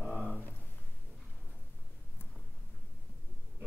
Uh,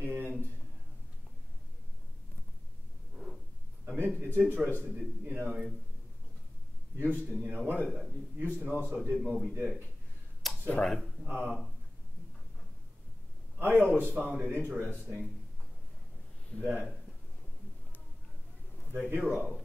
and I mean, it's interesting. That, you know, Huston. You know, one of the, Huston also did Moby Dick. So, right. Uh, I always found it interesting that the hero,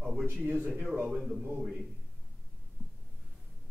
of which he is a hero in the movie,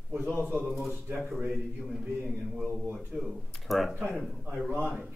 was also the most decorated human being in World War II. Correct. Kind of ironic.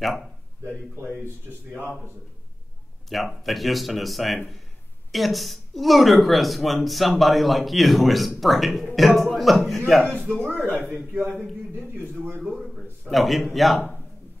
Yep. That he plays just the opposite. Yeah, that Huston is saying, it's ludicrous when somebody like you is brave. Well, well, you yeah. used the word, I think. You, I think you did use the word ludicrous. No, he, yeah,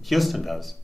Huston does.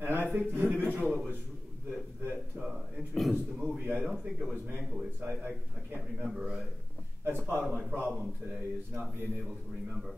And I think the individual that was that, that uh, introduced the movie, I don't think it was Mankiewicz. I, I, I can't remember. I, that's part of my problem today is not being able to remember.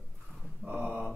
Uh,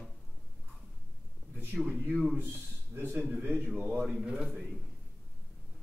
that you would use this individual, Audie Murphy,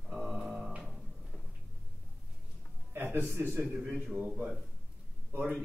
uh, as this individual, but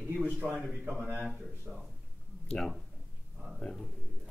he was trying to become an actor, so. Yeah. Uh, yeah.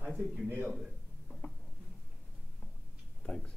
I think you nailed it. Thanks.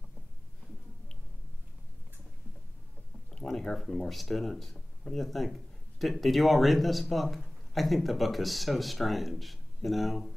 I want to hear from more students. What do you think? Did, did you all read this book? I think the book is so strange, you know?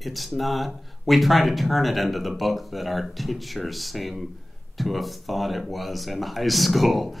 It's not, we try to turn it into the book that our teachers seem to have thought it was in high school.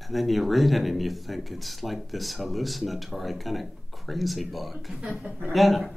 And then you read it and you think it's like this hallucinatory kind of crazy book. yeah.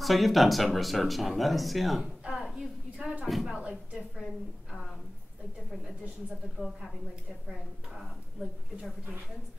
So you've done some research on this, yeah. Uh, you you kind of talked about like different um, like different editions of the book having like different um, like interpretations,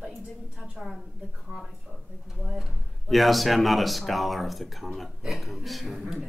but you didn't touch on the comic book. Like what? what yeah, see, I'm not a scholar of the comic book. I'm sorry.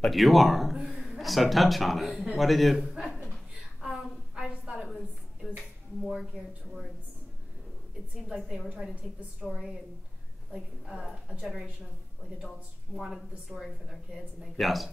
but you are. So touch on it. What did you? um, I just thought it was it was more geared towards. It seemed like they were trying to take the story and like uh, a generation of like adults wanted the story for their kids and they yes.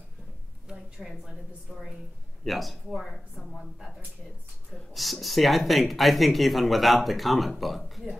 like translated the story yes for someone that their kids could see i think i think even without the comic book yeah.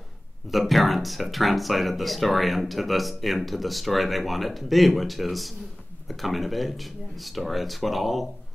the parents have translated the story into the into the story they want it to be which is mm-hmm. a coming of age yeah. story it's what all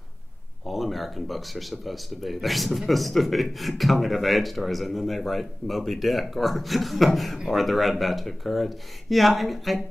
all American books are supposed to be. They're supposed to be coming of age stories, and then they write Moby Dick or or The Red Badge of Courage. Yeah, I mean, I,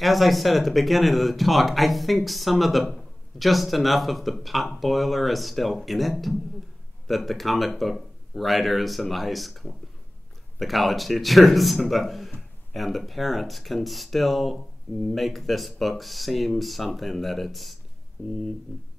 as I said at the beginning of the talk, I think some of the just enough of the pot boiler is still in it that the comic book writers and the high school, the college teachers and the and the parents can still make this book seem something that it's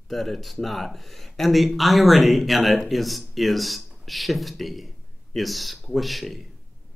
that it's not. And the irony in it is is shifty, is squishy.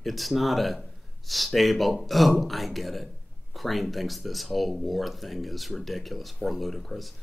It's not a stable, oh, I get it. Crane thinks this whole war thing is ridiculous or ludicrous.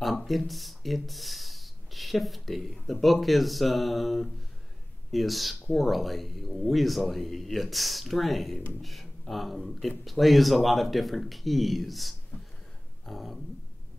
Um, it's it's shifty. The book is uh, is squirrely, weaselly. It's strange. Um, it plays a lot of different keys.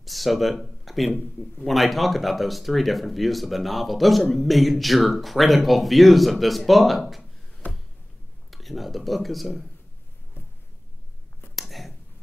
So that I mean, when I talk about those three different views of the novel, those are major critical views of this book. You know, the book is a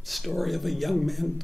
story of a young man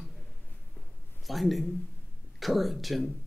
finding courage in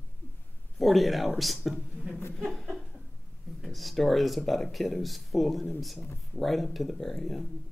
48 hours. the story is about a kid who's fooling himself right up to the very end.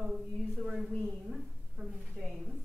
So you use the word wean from James.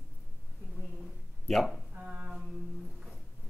He weaned. Yep. Um,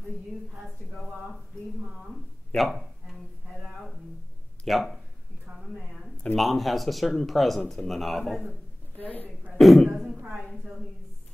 the youth has to go off, leave mom. Yep. And head out and. Yep. Become a man. And mom has a certain presence in the Mom novel. has a very big presence. Doesn't cry until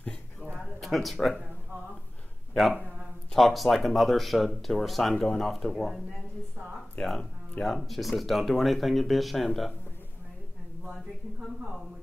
he's got it. That's right. You know, off. Yeah. Um, Talks like a mother should to her son going off to war. And mend his socks. Yeah, Um, yeah. She says, don't do anything you'd be ashamed of. Right, right. And laundry can come home,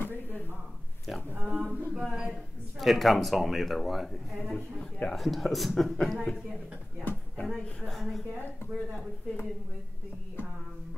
a pretty good mom. Yeah. Um, but so, It comes home either way. And I can get Yeah, it does. And I get, yeah, and I, and I get where that would fit in with the, um,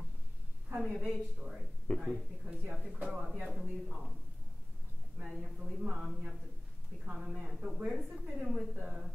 coming of age story, right? Mhm. Because you have to grow up, you have to leave home. Man, you have to leave mom, you have to become a man. But where does it fit in with the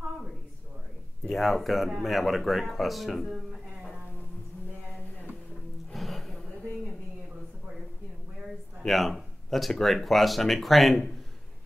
poverty story? Yeah, It's good. Yeah, what a great question. And men and, you know, living and being able to support your, you know, where is that? Yeah, that's a great question. I mean, Crane,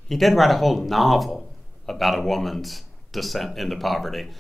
he did write a whole novel about a woman's descent into poverty.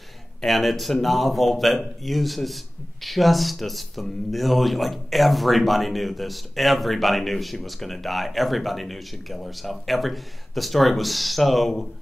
And it's a novel that uses just as familiar, like everybody knew this, everybody knew she was going to die, everybody knew she'd kill herself. Every the story was so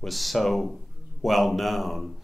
was so well known.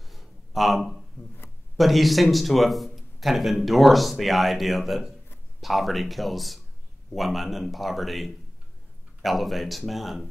Um, but he seems to have kind of endorsed the idea that poverty kills women and poverty elevates men.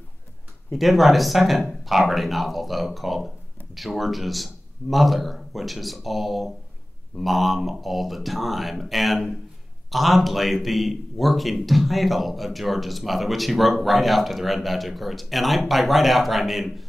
He did write a second poverty novel, though, called George's Mother, which is all mom all the time. And oddly, the working title of George's Mother, which he wrote right after the Red Badge of Courage, and I, by right after, I mean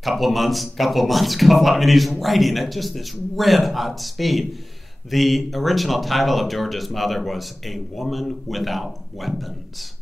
a couple of months, a couple of months, couple. Of, I mean, he's writing at just this red hot speed. The original title of George's mother was "A Woman Without Weapons."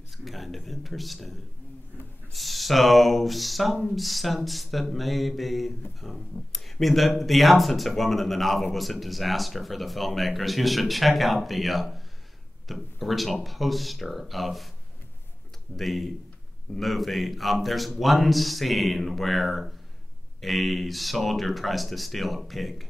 It's kind of interesting. So, some sense that maybe, um, I mean, the the absence of women in the novel was a disaster for the filmmakers. You should check out the uh, the original poster of the movie. Um, there's one scene where a soldier tries to steal a pig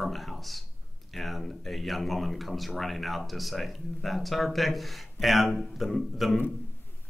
from a house. And a young woman comes running out to say, "That's our pig," and the the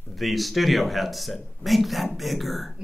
the studio head said, "Make that bigger."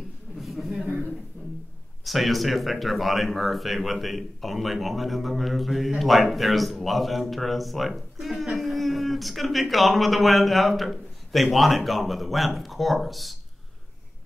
so you see a picture of Audie Murphy with the only woman in the movie, like there's love interest, like "Mm, it's gonna be Gone with the Wind after. They wanted Gone with the Wind, of course,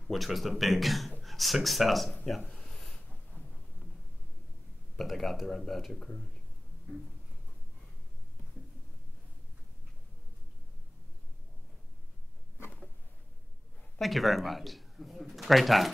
which was the big success. Yeah. But they got the Red Badge of Courage. Thank you very much. Great time.